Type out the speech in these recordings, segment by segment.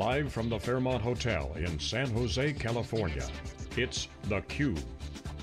Live from the Fairmont Hotel in San Jose, California, it's theCUBE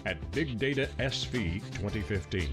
at Big Data SV 2015.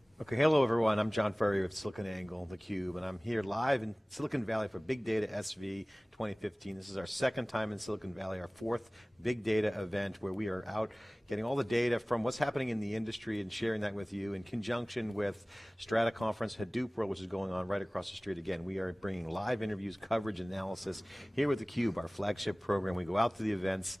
Okay, hello everyone. I'm John Furrier of SiliconANGLE, theCUBE, and I'm here live in Silicon Valley for Big Data SV 2015. This is our second time in Silicon Valley, our fourth big data event where we are out getting all the data from what's happening in the industry and sharing that with you in conjunction with Strata Conference, Hadoop World, which is going on right across the street. Again, we are bringing live interviews, coverage, analysis here with theCUBE, our flagship program. We go out to the events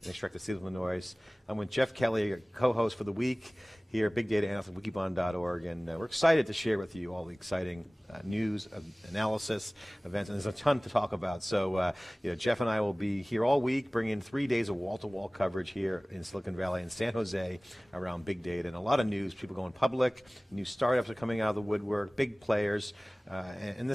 and extract the signal noise. I'm with Jeff Kelly, co-host for the week here at Big Data at wikibon.org, and uh, we're excited to share with you all the exciting uh, news, uh, analysis, events, and there's a ton to talk about. So, uh, you know, Jeff and I will be here all week, bringing three days of wall-to-wall -wall coverage here in Silicon Valley and San Jose around big data, and a lot of news. People going public, new startups are coming out of the woodwork, big players, uh, and, and, the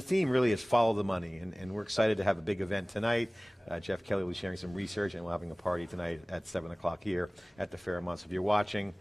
theme really is follow the money, and, and we're excited to have a big event tonight. Uh, Jeff Kelly will be sharing some research, and we're having a party tonight at 7 o'clock here at the Fairmont. So if you're watching,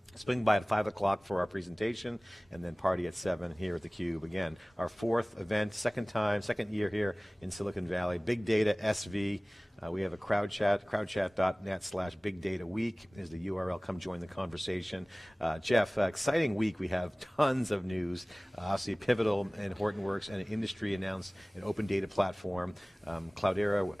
Swing by at 5 o'clock for our presentation, and then party at 7 here at the Cube. Again, our fourth event, second time, second year here in Silicon Valley. Big Data SV. Uh, we have a crowd chat, crowdchat.net slash big data week is the URL. Come join the conversation. Uh, Jeff, uh, exciting week. We have tons of news. Uh, obviously, Pivotal and Hortonworks and industry announced an open data platform. Um, Cloudera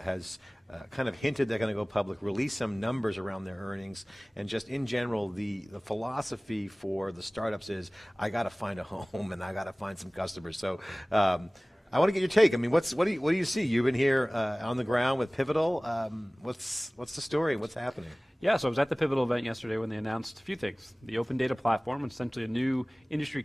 has uh, kind of hinted they're going to go public, release some numbers around their earnings, and just in general, the, the philosophy for the startups is I got to find a home and I got to find some customers. So. Um, I want to get your take. I mean, what's what do you what do you see? You've been here uh, on the ground with Pivotal. Um, what's what's the story? What's happening? Yeah, so I was at the Pivotal event yesterday when they announced a few things. The Open Data Platform, essentially a new industry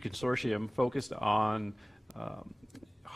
consortium focused on um,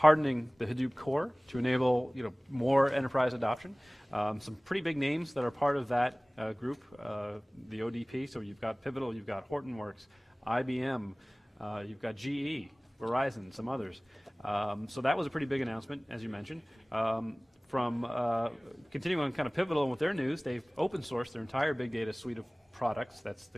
hardening the Hadoop core to enable you know more enterprise adoption. Um, some pretty big names that are part of that uh, group, uh, the ODP. So you've got Pivotal, you've got Hortonworks, IBM, uh, you've got GE, Verizon, some others. Um, so that was a pretty big announcement, as you mentioned. Um, from uh, continuing on kind of Pivotal with their news, they've open sourced their entire big data suite of products. That's the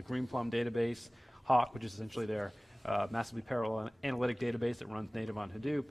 Greenplum database, HAWQ, which is essentially their uh, massively parallel analytic database that runs native on Hadoop,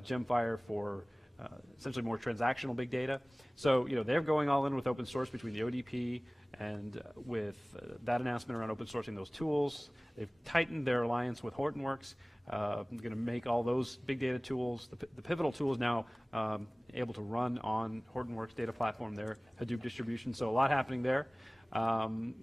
Gemfire for uh, essentially more transactional big data. So you know they're going all in with open source between the ODP and uh, with uh, that announcement around open sourcing those tools. They've tightened their alliance with Hortonworks. Uh, I'm going to make all those big data tools, the, the Pivotal tool is now um, able to run on Hortonworks data platform, their Hadoop distribution. So a lot happening there. Um,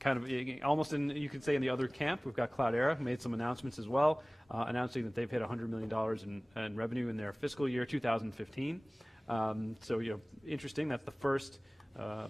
kind of eh, almost in, you could say in the other camp, we've got Cloudera, made some announcements as well, uh, announcing that they've hit $100 million in, in, revenue in their fiscal year 2015. Um, so, you know, interesting, that's the first uh,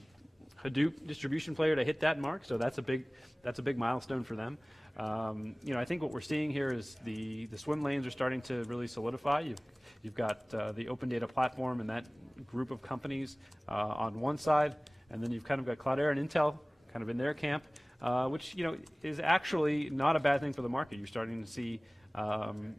Hadoop distribution player to hit that mark, so that's a big, that's a big milestone for them. Um, you know, I think what we're seeing here is the, the swim lanes are starting to really solidify. You've, you've got uh, the open data platform and that group of companies uh, on one side, and then you've kind of got Cloudera and Intel kind of in their camp, uh, which you know is actually not a bad thing for the market. You're starting to see um,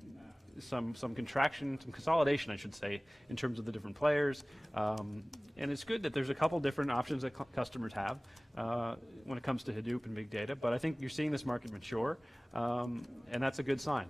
some some contraction, some consolidation, I should say, in terms of the different players. Um, and it's good that there's a couple different options that customers have uh, when it comes to Hadoop and big data. But I think you're seeing this market mature, um, and that's a good sign.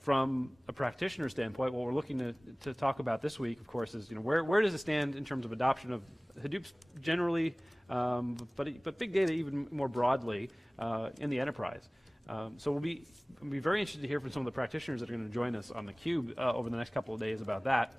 From a practitioner standpoint, what we're looking to, to talk about this week, of course, is you know where where does it stand in terms of adoption of Hadoop generally um, but, but big data even more broadly uh, in the enterprise. Um, so we'll be, we'll be very interested to hear from some of the practitioners that are going to join us on the Cube uh, over the next couple of days about that.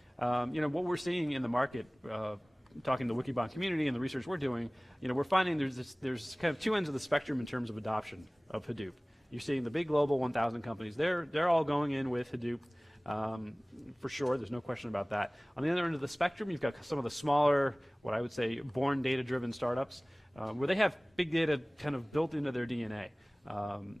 Um, you know, what we're seeing in the market, uh, talking to the Wikibon community and the research we're doing, you know, we're finding there's, this, there's kind of two ends of the spectrum in terms of adoption of Hadoop. You're seeing the big global 1,000 companies, they're, they're all going in with Hadoop um, for sure. There's no question about that. On the other end of the spectrum, you've got some of the smaller, what I would say, born data-driven startups, uh, where they have big data kind of built into their DNA. Um,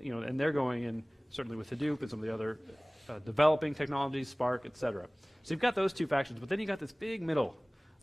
you know, and they're going in certainly with Hadoop and some of the other uh, developing technologies, Spark, et cetera. So you've got those two factions, but then you've got this big middle,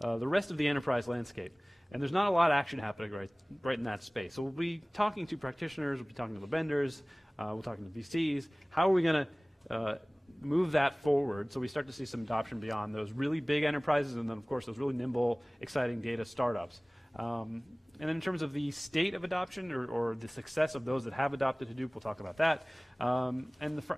uh, the rest of the enterprise landscape. And there's not a lot of action happening right, right in that space. So we'll be talking to practitioners, we'll be talking to the vendors, uh, we'll be talking to VCs. How are we going to uh, move that forward so we start to see some adoption beyond those really big enterprises and then, of course, those really nimble, exciting data startups. Um, and then in terms of the state of adoption or, or, the success of those that have adopted Hadoop, we'll talk about that. Um, and the,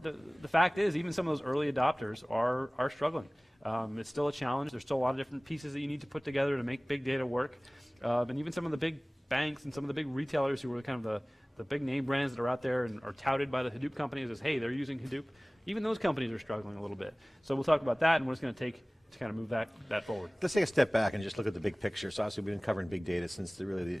the, the, fact is, even some of those early adopters are, are struggling. Um, it's still a challenge. There's still a lot of different pieces that you need to put together to make big data work. Uh, and even some of the big banks and some of the big retailers who are kind of the, the big name brands that are out there and are touted by the Hadoop companies as, hey, they're using Hadoop. Even those companies are struggling a little bit. So we'll talk about that and what it's going to take to kind of move that, that forward. Let's take a step back and just look at the big picture. So obviously we've been covering big data since the really the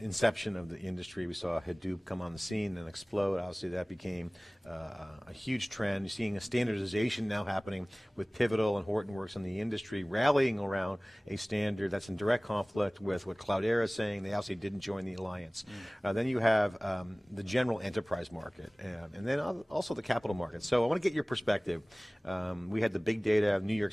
inception of the industry. We saw Hadoop come on the scene and explode. Obviously that became uh, a huge trend. You're seeing a standardization now happening with Pivotal and Hortonworks in the industry rallying around a standard that's in direct conflict with what Cloudera is saying. They obviously didn't join the alliance. Mm. Uh, then you have um, the general enterprise market and, and, then also the capital market. So I want to get your perspective. Um, we had the big data New York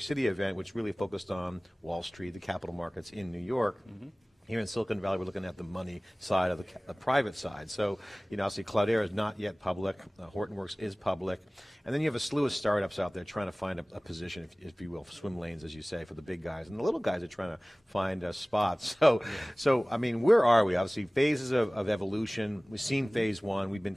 City event, which really focused on Wall Street, the capital markets in New York. Mm -hmm. Here in Silicon Valley, we're looking at the money side of the, the private side. So, you know, obviously Cloudera is not yet public. Uh, Hortonworks is public. And then you have a slew of startups out there trying to find a, a position, if, if, you will, swim lanes, as you say, for the big guys. And the little guys are trying to find uh, spots. So, yeah. so, I mean, where are we? Obviously, phases of, of evolution. We've seen phase one. We've been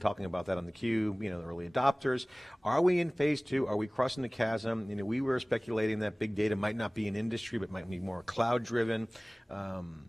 talking about that on the cube, you know, the early adopters. Are we in phase two? Are we crossing the chasm? You know, we were speculating that big data might not be an industry, but might be more cloud driven. Um,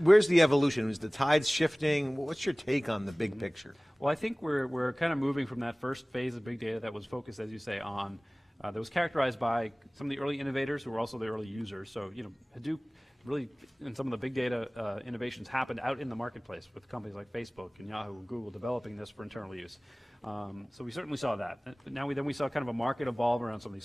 where's the evolution? Is the tides shifting? What's your take on the big picture? Well, I think we're, we're kind of moving from that first phase of big data that was focused, as you say, on, uh, that was characterized by some of the early innovators who were also the early users. So, you know, Hadoop really, and some of the big data uh, innovations happened out in the marketplace with companies like Facebook and Yahoo and Google developing this for internal use. Um, so we certainly saw that. But uh, now we then we saw kind of a market evolve around some of these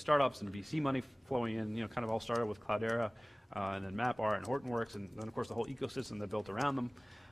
startups and VC money flowing in. You know, kind of all started with Cloudera, uh, and then MapR and Hortonworks, and then of course the whole ecosystem that built around them.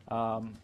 Um,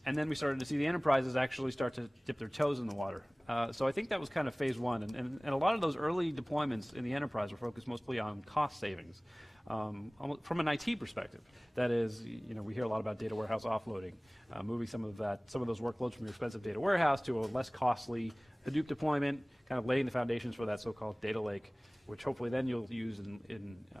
and then we started to see the enterprises actually start to dip their toes in the water. Uh, so I think that was kind of phase one, and, and, and, a lot of those early deployments in the enterprise were focused mostly on cost savings. Um, from an IT perspective, that is, you know, we hear a lot about data warehouse offloading, uh, moving some of that, some of those workloads from your expensive data warehouse to a less costly Hadoop deployment, kind of laying the foundations for that so-called data lake which hopefully then you'll use in, in, uh,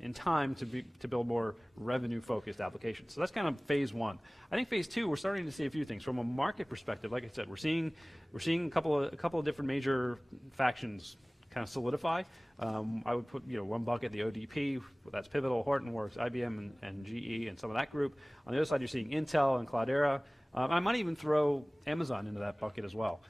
in time to, be, to build more revenue-focused applications. So that's kind of phase one. I think phase two, we're starting to see a few things. From a market perspective, like I said, we're seeing, we're seeing a, couple of, a couple of different major factions kind of solidify. Um, I would put you know one bucket the ODP, that's Pivotal, Hortonworks, IBM, and, and, GE, and some of that group. On the other side, you're seeing Intel and Cloudera. Um, I might even throw Amazon into that bucket as well.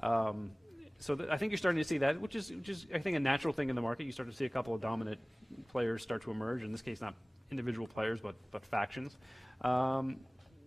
Um, so I think you're starting to see that, which is, which is, I think, a natural thing in the market. You start to see a couple of dominant players start to emerge. In this case, not individual players, but but factions. Um,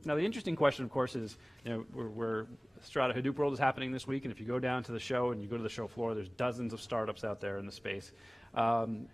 now, the interesting question, of course, is you know we're, we're Strata Hadoop World is happening this week, and if you go down to the show and you go to the show floor, there's dozens of startups out there in the space. Um,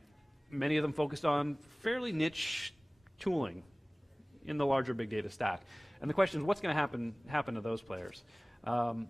many of them focused on fairly niche tooling in the larger big data stack. And the question is, what's going to happen happen to those players? Um,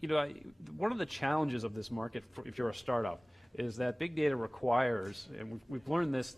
you know, I, one of the challenges of this market, for, if you're a startup, is that big data requires, and we've, we've learned this,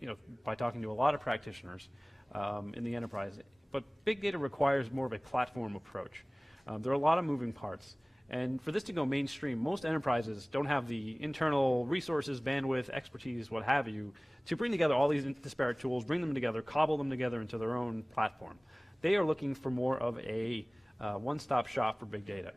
you know, by talking to a lot of practitioners um, in the enterprise. But big data requires more of a platform approach. Um, there are a lot of moving parts. And for this to go mainstream, most enterprises don't have the internal resources, bandwidth, expertise, what have you, to bring together all these disparate tools, bring them together, cobble them together into their own platform. They are looking for more of a uh, one-stop shop for big data.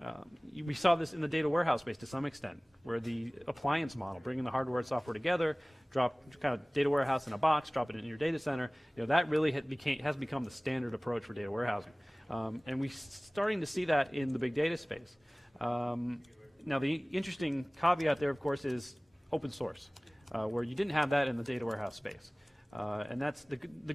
Um, we saw this in the data warehouse space to some extent, where the appliance model, bringing the hardware and software together, drop kind of data warehouse in a box, drop it in your data center, you know, that really became, has become the standard approach for data warehousing. Um, and we're starting to see that in the big data space. Um, now, the interesting caveat there, of course, is open source, uh, where you didn't have that in the data warehouse space. Uh, and that's the, the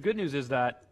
good news is that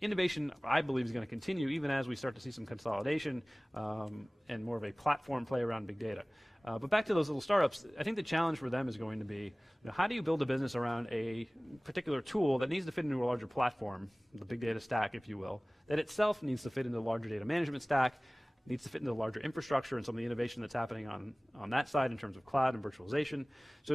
innovation, I believe, is going to continue even as we start to see some consolidation um, and more of a platform play around big data. Uh, but back to those little startups, I think the challenge for them is going to be, you know, how do you build a business around a particular tool that needs to fit into a larger platform, the big data stack, if you will, that itself needs to fit into a larger data management stack, needs to fit into the larger infrastructure and some of the innovation that's happening on, on that side in terms of cloud and virtualization. So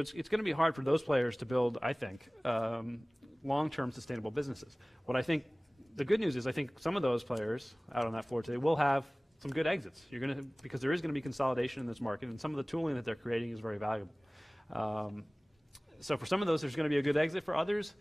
it's, it's going to be hard for those players to build, I think, um, long-term sustainable businesses. What I think the good news is I think some of those players out on that floor today will have some good exits. You're going to because there is going to be consolidation in this market, and some of the tooling that they're creating is very valuable. Um, so for some of those, there's going to be a good exit. For others,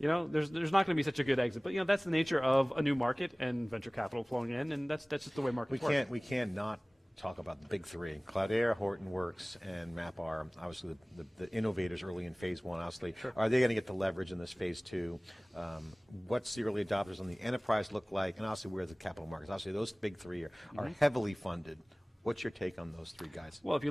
you know, there's there's not going to be such a good exit. But you know, that's the nature of a new market and venture capital flowing in, and that's that's just the way markets We work. can't, we can't not talk about the big three. Cloudera, Hortonworks, and MapR, obviously the, the, the innovators early in phase one, obviously. Are they going to get the leverage in this phase two? Um, what's the early adopters on the enterprise look like? And obviously, where are the capital markets? Obviously, those big three are, are Mm-hmm. heavily funded. What's your take on those three guys? Well, if you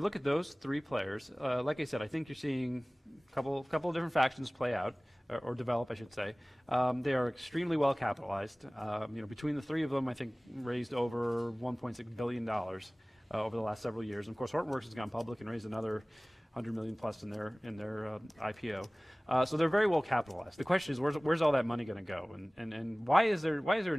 look at those three players, uh, like I said, I think you're seeing a couple, couple of different factions play out, or, or develop, I should say. Um, they are extremely well capitalized. Um, you know, between the three of them, I think raised over 1.6 billion dollars uh, over the last several years. And of course, Hortonworks has gone public and raised another 100 million plus in their in their uh, IPO. Uh, so they're very well capitalized. The question is, where's where's all that money going to go, and, and and why is there why is there a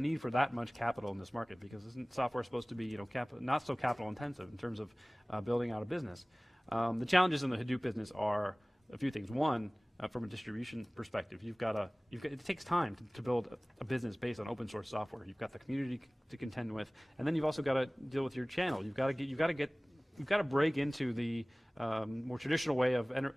need for that much capital in this market? Because isn't software supposed to be you know not so capital intensive in terms of uh, building out a business? Um, the challenges in the Hadoop business are a few things. One, uh, from a distribution perspective, you've got a you've got, it takes time to, to build a, a business based on open source software. You've got the community to contend with, and then you've also got to deal with your channel. You've got to get you've got to get you've got to break into the um, more traditional way of enter-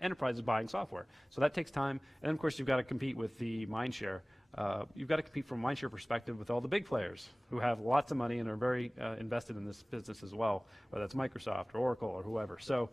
enterprises buying software. So that takes time, and then of course you've got to compete with the mindshare. Uh, you've got to compete from a mindshare perspective with all the big players who have lots of money and are very uh, invested in this business as well, whether that's Microsoft or Oracle or whoever. So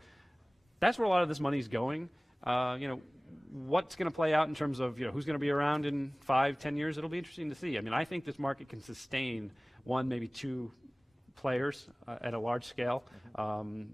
that's where a lot of this money is going. Uh, you know, what's going to play out in terms of you know who's going to be around in five, ten years? It'll be interesting to see. I mean, I think this market can sustain one, maybe two players uh, at a large scale. Um,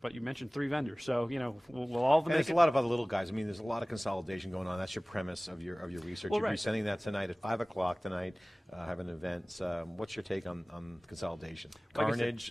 but you mentioned three vendors, so you know, will, will all And there's a lot of other little guys. I mean, there's a lot of consolidation going on. That's your premise of your of your research. Well, You're right. presenting that tonight at five o'clock tonight. Uh, have an event. Um, what's your take on, on consolidation? Like I said- Carnage,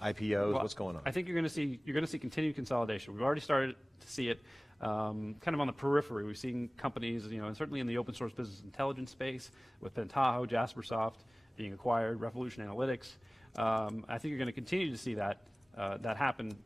IPOs. Well, what's going on? I think you're going to see you're going to see continued consolidation. We've already started to see it, um, kind of on the periphery. We've seen companies, you know, and certainly in the open source business intelligence space with Pentaho, JasperSoft being acquired, Revolution Analytics. Um, I think you're going to continue to see that uh, that happen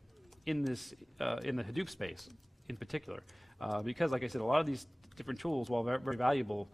in this uh, in the Hadoop space in particular, uh, because like I said, a lot of these different tools, while very, valuable,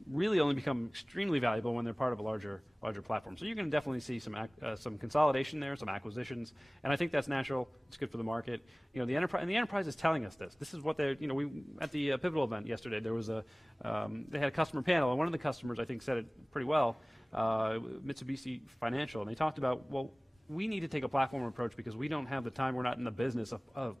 really only become extremely valuable when they're part of a larger larger platform. So you're going to definitely see some uh, some consolidation there, some acquisitions, and I think that's natural. It's good for the market. You know, the enterprise and the enterprise is telling us this. This is what they're. You know, we at the uh, pivotal event yesterday there was a um, they had a customer panel, and one of the customers I think said it pretty well. Uh, Mitsubishi Financial, and they talked about well. We need to take a platform approach because we don't have the time. We're not in the business of, of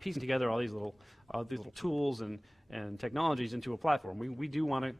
piecing together all these little, uh, these little tools and, and technologies into a platform. We, we do want to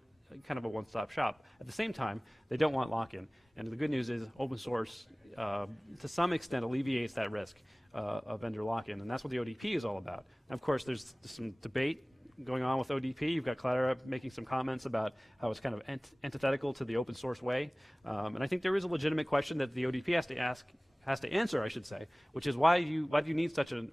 kind of a one-stop shop. At the same time, they don't want lock-in. And the good news is open source, uh, to some extent, alleviates that risk uh, of vendor lock-in, and that's what the ODP is all about. And of course, there's some debate going on with ODP. You've got Cloudera making some comments about how it's kind of ant- antithetical to the open source way. Um, and I think there is a legitimate question that the ODP has to ask, has to answer, I should say, which is why you why do you need such an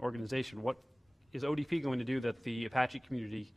organization? What is ODP going to do that the Apache community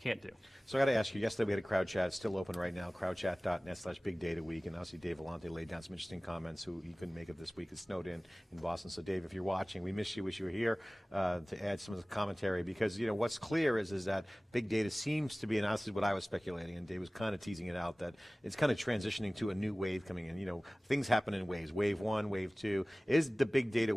can't do? So I got to ask you. Yesterday we had a crowd chat. It's still open right now. Crowdchat.net/slash Big Data Week. And obviously Dave Vellante laid down some interesting comments. Who he couldn't make it this week. It snowed in in Boston. So Dave, if you're watching, we miss you. Wish you were here uh, to add some of the commentary because you know what's clear is is that big data seems to be, and is what I was speculating, and Dave was kind of teasing it out that it's kind of transitioning to a new wave coming in. You know, things happen in waves. Wave one, wave two. Is the big data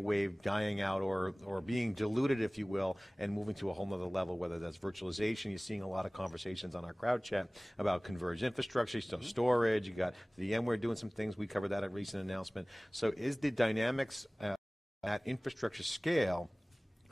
wave dying out or or being diluted, if you will, and moving to a whole nother level? Whether that's virtualization, you're seeing a lot of conversations on our crowd chat about converged infrastructure, still storage. You got VMware doing some things. We covered that at a recent announcement. So is the dynamics uh, at infrastructure scale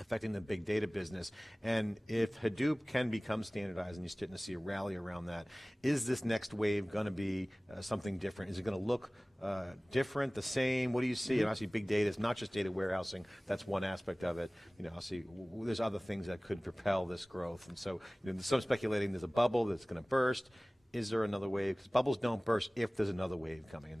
affecting the big data business. And if Hadoop can become standardized, and you're starting to see a rally around that, is this next wave going to be uh, something different? Is it going to look uh, different, the same? What do you see? And obviously, big data is not just data warehousing. That's one aspect of it. You know, obviously, there's other things that could propel this growth. And so, you know, some speculating there's a bubble that's going to burst. Is there another wave? Because bubbles don't burst if there's another wave coming, and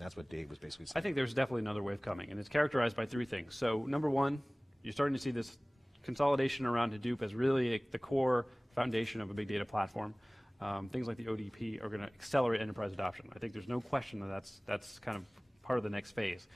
that's what Dave was basically saying. I think there's definitely another wave coming, and it's characterized by three things. So, number one, you're starting to see this consolidation around Hadoop as really a, the core foundation of a big data platform. Um, things like the ODP are going to accelerate enterprise adoption. I think there's no question that that's, that's kind of part of the next phase.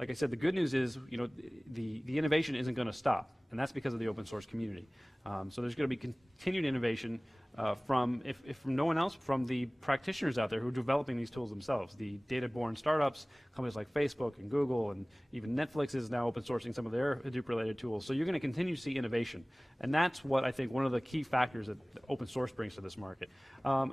like I said, the good news is, you know, the, the innovation isn't going to stop, and that's because of the open source community. Um, so there's going to be continued innovation uh, from, if, if, from no one else, from the practitioners out there who are developing these tools themselves. The data-born startups, companies like Facebook and Google, and even Netflix is now open sourcing some of their Hadoop-related tools. So you're going to continue to see innovation, and that's what I think one of the key factors that open source brings to this market. Um,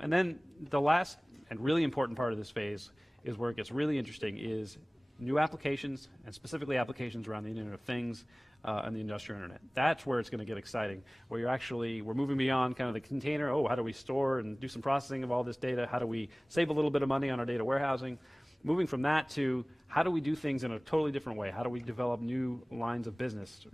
and then the last and really important part of this phase is where it gets really interesting is new applications, and specifically applications around the Internet of Things uh, and the industrial internet. That's where it's going to get exciting, where you're actually, we're moving beyond kind of the container, oh, how do we store and do some processing of all this data? How do we save a little bit of money on our data warehousing? Moving from that to how do we do things in a totally different way? How do we develop new lines of business,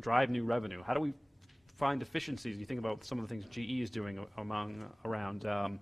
drive new revenue? How do we find efficiencies? You think about some of the things GE is doing among, around, um,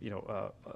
you know, uh, uh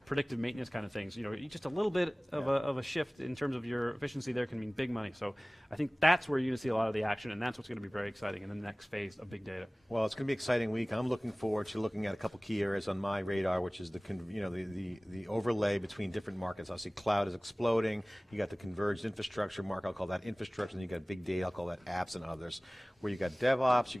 predictive maintenance kind of things. You know, just a little bit of, yeah. a, of a shift in terms of your efficiency there can mean big money. So I think that's where you're going to see a lot of the action, and that's what's going to be very exciting in the next phase of big data. Well, it's going to be an exciting week. I'm looking forward to looking at a couple key areas on my radar, which is the you know the, the, the overlay between different markets. Obviously, cloud is exploding. You got the converged infrastructure market. I'll call that infrastructure. And you got big data. I'll call that apps and others. Where you got DevOps, you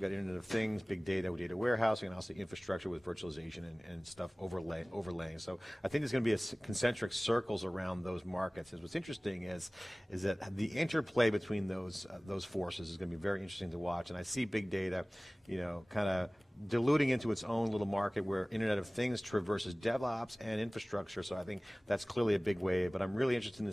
got Internet of Things, big data, with data warehousing, and also infrastructure with virtualization and, and stuff overlay overlaying. So I think there's going to be a concentric circles around those markets. And what's interesting is is that the interplay between those uh, those forces is going to be very interesting to watch. And I see big data, you know, kind of diluting into its own little market where Internet of Things traverses DevOps and infrastructure. So I think that's clearly a big wave. But I'm really interested to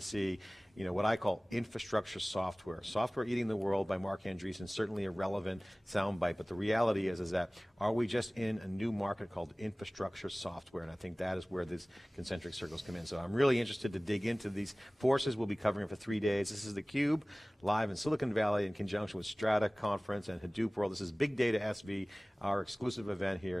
see, you know, what I call infrastructure software. Software eating the world by Marc Andreessen, certainly a relevant soundbite. But the reality is, is that are we just in a new market called infrastructure software? And I think that is where these concentric circles come in. So I'm really interested to dig into these forces. We'll be covering for three days. This is theCUBE, live in Silicon Valley in conjunction with Strata Conference and Hadoop World. This is Big Data SV, our exclusive event here,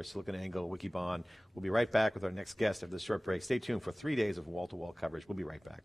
SiliconANGLE, Wikibon. We'll be right back with our next guest after this short break. Stay tuned for three days of wall-to-wall -wall coverage. We'll be right back.